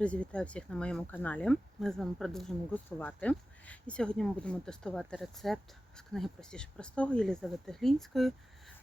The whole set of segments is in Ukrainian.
Друзі, вітаю всіх на моєму каналі. Ми з вами продовжуємо густувати. І сьогодні ми будемо тестувати рецепт з книги Простіше простого Єлізавети Глінської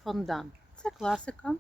фондан. Це класика.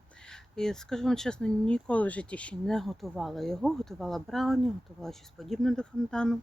І скажу вам чесно, ніколи в житті ще не готувала його. Готувала брауні, готувала щось подібне до фондану,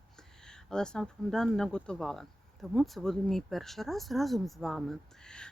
але сам фондан не готувала. Тому це буде мій перший раз разом з вами.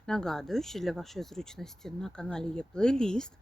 Нагадую, що для вашої зручності на каналі є плейліст,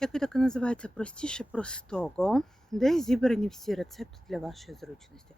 який так і називається Простіше простого де зібрані всі рецепти для вашої зручності.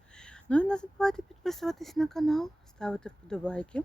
Ну і не забувайте підписуватись на канал, ставити вподобайки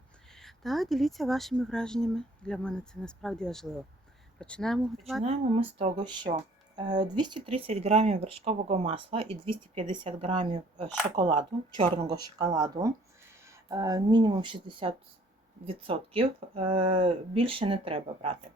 та діліться вашими враженнями. Для мене це насправді важливо. Починаємо готувати. Починаємо ми з того, що е, 230 грамів вершкового масла і 250 грамів е, шоколаду, чорного шоколаду, е, мінімум 60%. е, Більше не треба брати.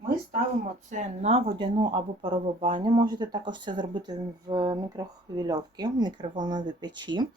Ми ставимо це на водяну або парову баню. Можете також це зробити в мікрохвильовці, в мікроволновій печі.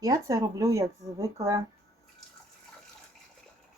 Я це роблю, як звикle,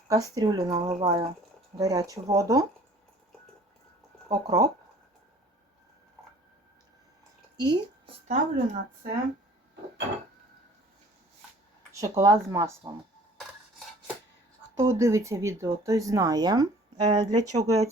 в кастрюлю наливаю гарячу воду, окроп і ставлю на це шоколад з маслом. Хто дивиться відео, той знає. Е, для чого я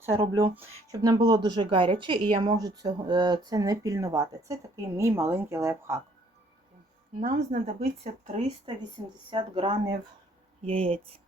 це роблю, щоб не було дуже гаряче, і я можу е, це не пільнувати. Це такий мій маленький лайфхак. Нам знадобиться 380 грамів яєць.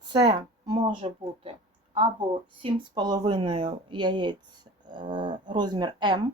Це може бути або 7,5 яєць е, розмір М,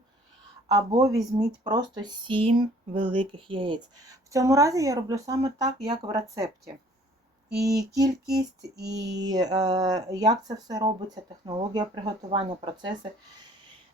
або візьміть просто 7 великих яєць. В цьому разі я роблю саме так, як в рецепті і кількість, і е, як це все робиться, технологія приготування, процеси.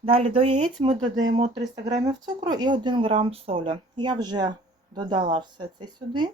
Далі до яєць ми додаємо 300 г цукру і 1 грам солі. Я вже додала все це сюди.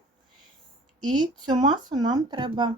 І цю масу нам треба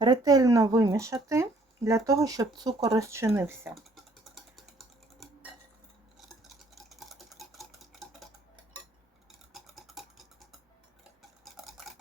ретельно вимішати для того, щоб цукор розчинився.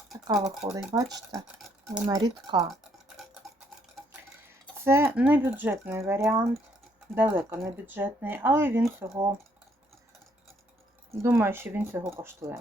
Така виходить, бачите? Вона рідка. Це не бюджетний варіант, далеко не бюджетний, але він цього, думаю, що він цього коштує.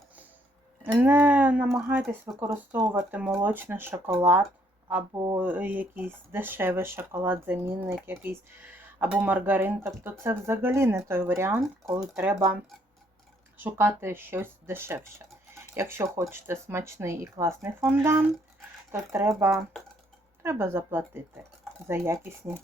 Не намагайтесь використовувати молочний шоколад, або якийсь дешевий шоколад-замінник, якийсь, або маргарин. Тобто це взагалі не той варіант, коли треба шукати щось дешевше. Якщо хочете смачний і класний фондан, то треба, треба заплатити за якісні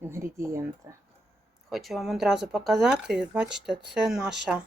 інгредієнти. Хочу вам одразу показати, бачите, це наша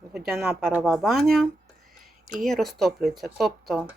водяна парова баня і розтоплюється. Тобто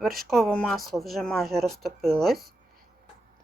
вершкове масло вже майже розтопилось.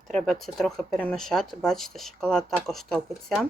Треба це трохи перемішати, бачите, шоколад також топиться.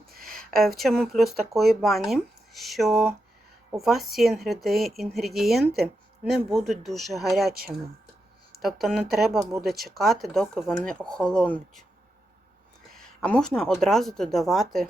Е, в чому плюс такої бані, що у вас ці інгредієнти не будуть дуже гарячими. Тобто не треба буде чекати, доки вони охолонуть. А можна одразу додавати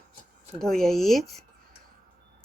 до яєць,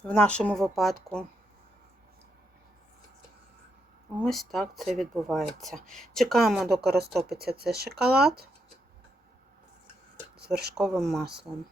в нашому випадку. Ось так це відбувається. Чекаємо, доки розтопиться цей шоколад з вершковим маслом.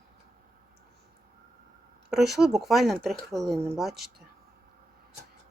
Пройшли буквально 3 хвилини, бачите?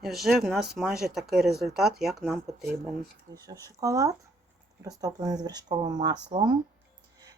І вже в нас майже такий результат, як нам потрібен. Шоколад, розтоплений з вершковим маслом.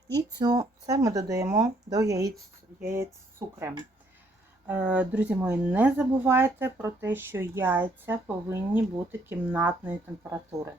І цю, це ми додаємо до яєць, яєць з цукром. Е, друзі мої, не забувайте про те, що яйця повинні бути кімнатної температури.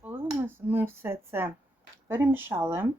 Коли ми все це перемішали,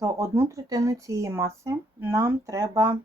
то одну третину цієї маси нам треба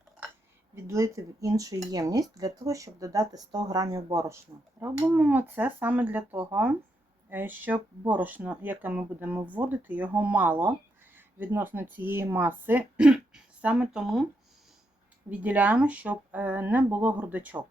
відлити в іншу ємність для того, щоб додати 100 грамів борошна. Робимо це саме для того, е, щоб борошно, яке ми будемо вводити, його мало відносно цієї маси. Саме тому відділяємо, щоб е, не було грудочок.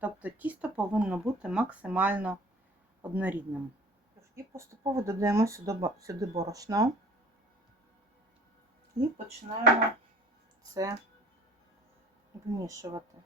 Тобто тісто повинно бути максимально однорідним. І поступово додаємо сюди борошно. І починаємо це вмішувати.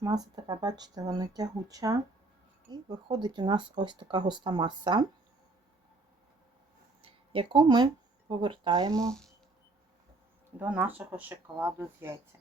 Маса така, бачите, вона тягуча. І виходить у нас ось така густа маса, яку ми повертаємо до нашого шоколаду з яйцем.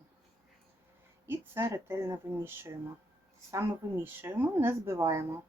І це ретельно вимішуємо. Саме вимішуємо, не збиваємо.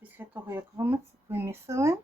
Після того, як ви вимісили,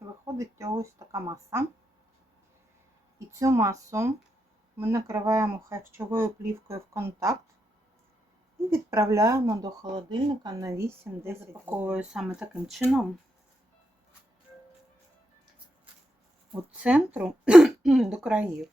виходить ось така маса. І цю масу ми накриваємо харчовою плівкою в контакт і відправляємо до холодильника на 8-10 Запаковую саме таким чином. От центру до країв.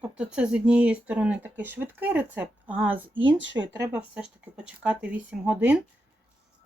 Тобто це з однієї сторони такий швидкий рецепт, а з іншої треба все ж таки почекати 8 годин.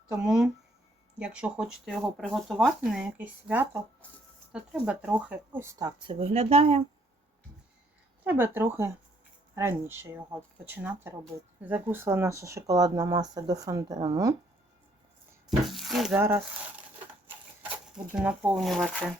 Тому, якщо хочете його приготувати на якесь свято, то треба трохи ось так це виглядає. Треба трохи раніше його починати робити. Закусила наша шоколадна маса до фонтану. І зараз буду наповнювати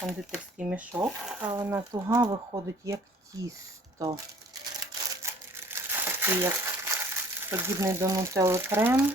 кондитерський мішок. А вона туга виходить як тісто. Такий як подібний до нутелли крем.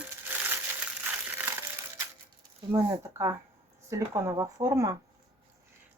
У мене така силіконова форма.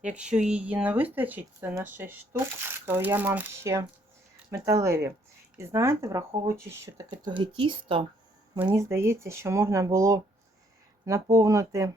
Якщо її не вистачить, це на 6 штук, то я мам ще металеві. І знаєте, враховуючи, що таке туге тісто, мені здається, що можна було наповнити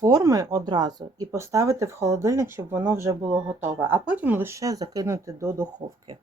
форми одразу і поставити в холодильник, щоб воно вже було готове, а потім лише закинути до духовки.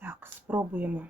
Так, спробуємо.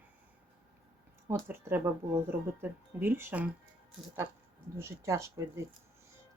Отвір треба було зробити більшим, бо так дуже тяжко йде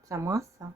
ця маса.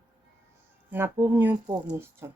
Наповнюю повністю,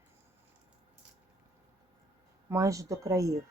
майже до країв.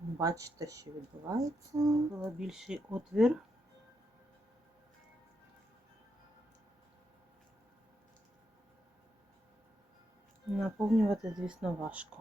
Бачите, що відбувається. Було більший отвір. Наповнювати, звісно, важко.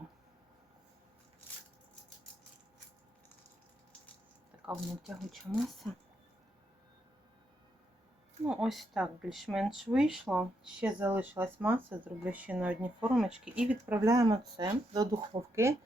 Така вона тягуча маса. Ну, ось так більш-менш вийшло. Ще залишилась маса, зроблю ще на одні формочки. І відправляємо це до духовки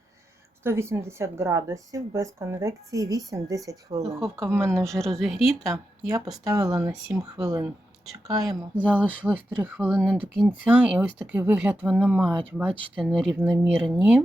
180 градусів без конвекції 8-10 хвилин. Духовка в мене вже розігріта, я поставила на 7 хвилин. Чекаємо. Залишилось 3 хвилини до кінця, і ось такий вигляд вони мають, бачите, нерівномірні.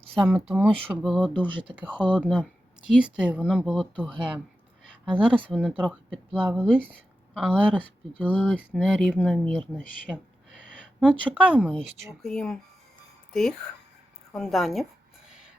Саме тому, що було дуже таке холодне тісто, і воно було туге. А зараз вони трохи підплавились, але розподілились нерівномірно ще. Ну, чекаємо ще. Окрім тих фонданів,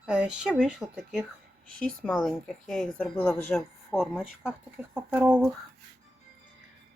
е, ще вийшло таких 6 маленьких. Я їх зробила вже в формочках таких паперових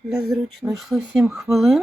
для зручності. Вийшло 7 хвилин.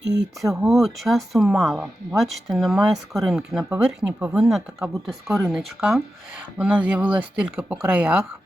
І цього часу мало. Бачите, немає скоринки. На поверхні повинна така бути скориночка. Вона з'явилась тільки по краях.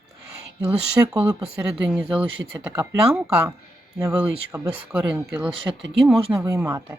І лише коли посередині залишиться така плямка невеличка, без скоринки, лише тоді можна виймати.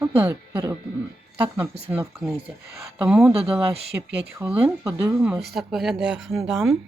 Ну, Так написано в книзі. Тому додала ще 5 хвилин, подивимось. Ось так виглядає фондан.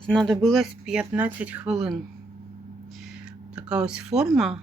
Знадобилось 15 хвилин. Така ось форма.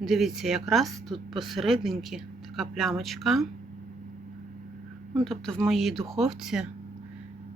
Дивіться, якраз тут посерединки така плямочка. Ну, Тобто в моїй духовці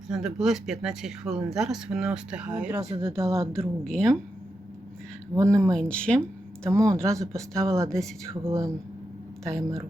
знадобилось 15 хвилин. Зараз вони остигають. Одразу додала другі, вони менші, тому одразу поставила 10 хвилин таймеру.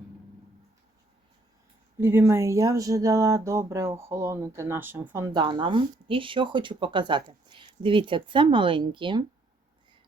Любі мої, я вже дала добре охолонути нашим фонданам. І що хочу показати. Дивіться, це маленькі.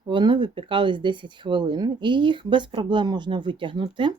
Вони випікались 10 хвилин, і їх без проблем можна витягнути.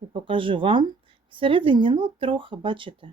І покажу вам. Всередині, ну, трохи, бачите.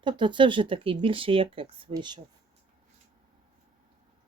Тобто, це вже такий більше як кекс вийшов.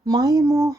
Маємо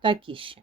такі ще.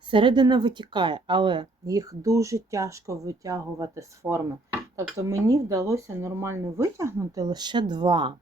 Середина витікає, але їх дуже тяжко витягувати з форми. Тобто, мені вдалося нормально витягнути лише два.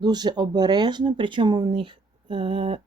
Дуже обережно, причому в них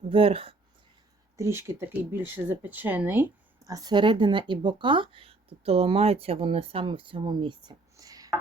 верх трішки такий більше запечений, а середина і бока, тобто ламаються вони саме в цьому місці.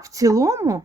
В цілому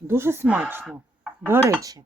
дуже смачно. До речі,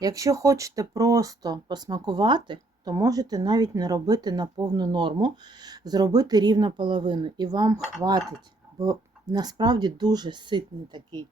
якщо хочете просто посмакувати, то можете навіть не робити на повну норму, зробити рівно половину, і вам хватить, бо насправді дуже ситний такий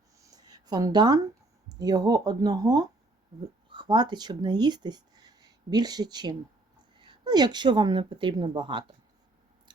фондан. Його одного хватить, щоб наїстись більше чим. Ну, якщо вам не потрібно багато.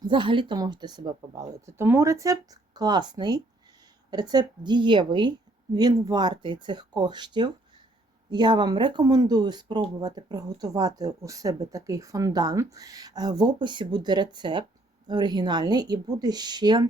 Взагалі-то можете себе побалувати. Тому рецепт класний, рецепт дієвий, він вартий цих коштів. Я вам рекомендую спробувати приготувати у себе такий фондан. Е, В описі буде рецепт оригінальний і буде ще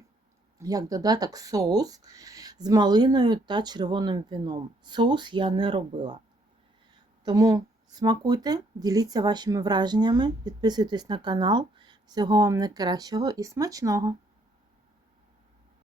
як додаток соус з малиною та червоним віном. Соус я не робила. Тому смакуйте, діліться вашими враженнями, підписуйтесь на канал. Всього вам найкращого і смачного!